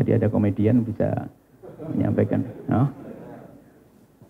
Jadi ada komedian bisa menyampaikan. Oh.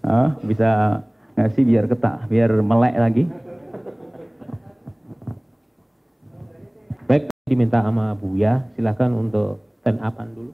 Oh, bisa ngasih biar ketak, biar melek lagi. Baik, diminta sama Buya, silakan untuk stand upan dulu.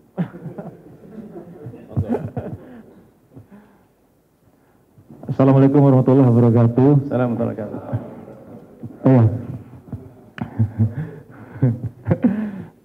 Assalamualaikum warahmatullahi wabarakatuh. Assalamualaikum warahmatullahi wabarakatuh. Oh. Eh,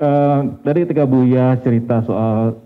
tadi ketika Buya cerita soal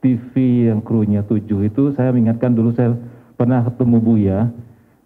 TV yang krunya tujuh itu, saya mengingatkan dulu saya pernah ketemu Buya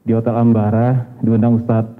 di Hotel Ambara, diundang Ustadz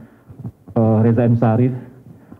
eh, Reza M. Sarif.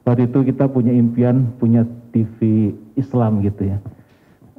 Waktu itu kita punya impian punya TV Islam gitu ya.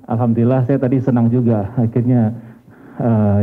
Alhamdulillah saya tadi senang juga akhirnya eh,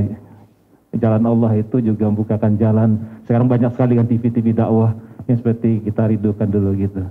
jalan Allah itu juga membukakan jalan. Sekarang banyak sekali kan TV-TV dakwah yang seperti kita rindukan dulu gitu.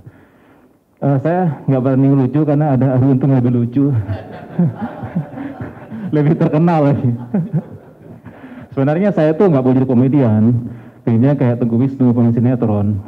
Eh, saya nggak berani lucu karena ada Ari Untung lebih lucu, lebih terkenal lagi. Sebenarnya saya tuh nggak mau jadi komedian, pengennya kayak Tengku Wisnu pemain sinetron.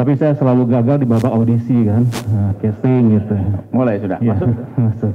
Tapi saya selalu gagal di babak audisi kan, nah, casting gitu. Mulai sudah. Iya, Masuk. masuk.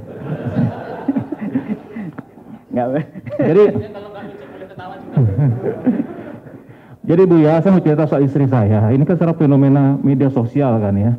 Enggak. Jadi Jadi Bu ya, saya mau cerita soal istri saya. Ini kan secara fenomena media sosial kan ya.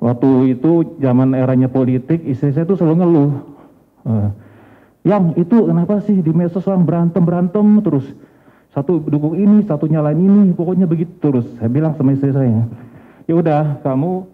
Waktu itu zaman eranya politik, istri saya tuh selalu ngeluh. Eh, yang itu kenapa sih di medsos orang berantem berantem terus satu dukung ini, satu nyalain ini, pokoknya begitu terus. Saya bilang sama istri saya, ya udah kamu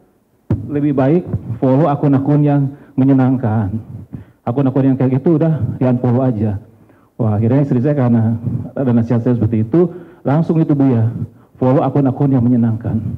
lebih baik follow akun-akun yang menyenangkan. Akun-akun yang kayak gitu udah di unfollow aja. Wah akhirnya istri saya karena ada nasihat saya seperti itu, langsung itu Bu ya, follow akun-akun yang menyenangkan,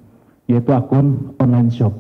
yaitu akun online shop.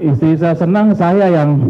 Istri saya senang, saya yang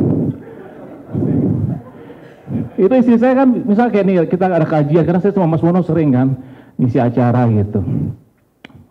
itu istri saya kan misalnya kayak nih kita ada kajian karena saya sama Mas Wono sering kan ngisi acara gitu.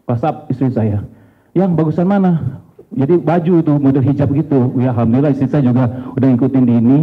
WhatsApp istri saya yang bagusan mana? Jadi baju itu model hijab gitu. Ya alhamdulillah istri saya juga udah ngikutin di ini.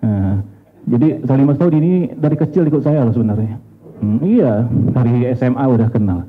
Nah, jadi saling mas tahu ini dari kecil ikut saya loh sebenarnya. Hmm, iya dari SMA udah kenal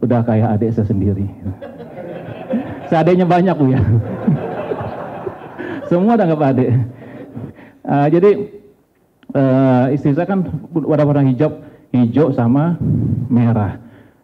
udah kayak adik saya sendiri saya adiknya banyak bu ya semua udah nggak adik Ah, jadi eh, istri saya kan warna-warna hijab hijau sama merah.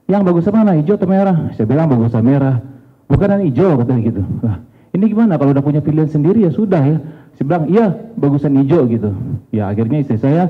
Yang bagus mana hijau atau merah? Saya bilang bagus merah. Bukan yang hijau katanya gitu. Lah, ini gimana kalau udah punya pilihan sendiri ya sudah ya. Saya bilang iya bagusan hijau gitu. Ya akhirnya istri saya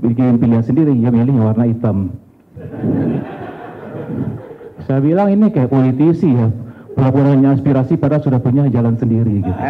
bikin pilihan sendiri. Ya milih warna hitam. Saya bilang ini kayak politisi ya. Pura-pura aspirasi padahal sudah punya jalan sendiri gitu.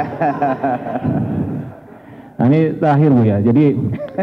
Nah ini terakhir Bu ya, jadi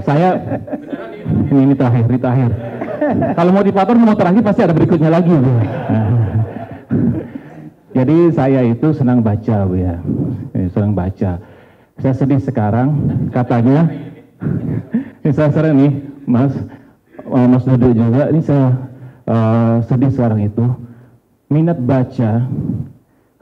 saya ini, ini terakhir, ini terakhir. Kalau mau dipator mau terakhir pasti ada berikutnya lagi Bu. Nah. Jadi saya itu senang baca Bu ya, Eh, senang baca. Saya sedih sekarang, katanya, ini saya sering nih Mas, eh, Mas Dodo juga, ini saya eh, sedih sekarang itu. Minat baca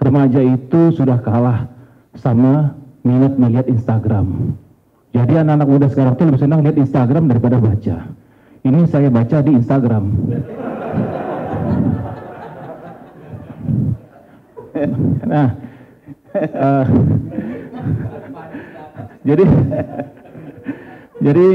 remaja itu sudah kalah sama minat melihat Instagram. Jadi anak-anak muda sekarang tuh lebih senang lihat Instagram daripada baca. Ini saya baca di Instagram. Nah, eh, jadi jadi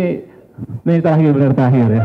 ini terakhir benar terakhir ya.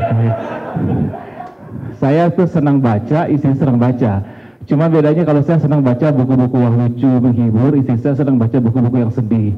Saya tuh senang baca, istri senang baca. Cuma bedanya kalau saya senang baca buku-buku yang lucu, menghibur, istri saya senang baca buku-buku yang sedih.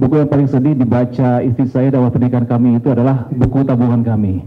Buku yang paling sedih dibaca istri saya dalam pernikahan kami itu adalah buku tabungan kami.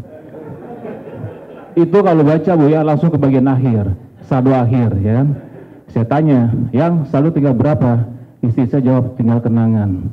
Itu kalau baca Bu ya langsung ke bagian akhir, saldo akhir ya. Saya tanya, yang saldo tinggal berapa? Istri saya jawab tinggal kenangan.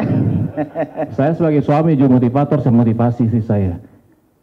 saya sebagai suami juga motivator, saya motivasi istri saya.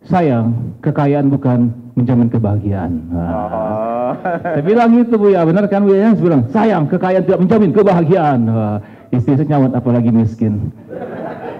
Sayang, kekayaan bukan menjamin kebahagiaan. Nah, Saya bilang gitu Bu ya, benar kan Bu ya? Saya bilang, sayang, kekayaan tidak menjamin kebahagiaan. Wah, istri saya nyawat apalagi miskin.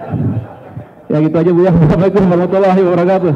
ya gitu aja Bu ya. Assalamualaikum warahmatullahi wabarakatuh.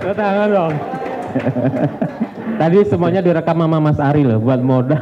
Tangan dong. Tadi semuanya direkam sama Mas Ari loh buat modal.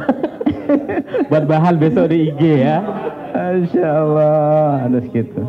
buat bahan besok di IG ya. Masya Allah, ada segitu.